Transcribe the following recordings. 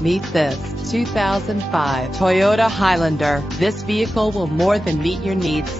Meet this 2005 Toyota Highlander. This vehicle will more than meet your needs.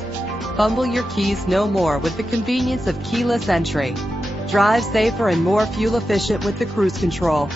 Fumble your keys no more with the convenience of keyless entry. Drive safer and more fuel efficient with the cruise control.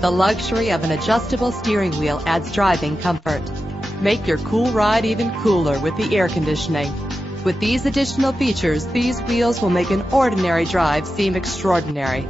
The luxury of an adjustable steering wheel adds driving comfort. Make your cool ride even cooler with the air conditioning. With these additional features, these wheels will make an ordinary drive seem extraordinary.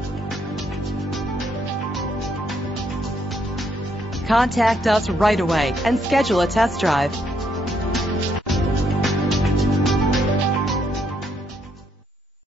Contact us right away and schedule a test drive.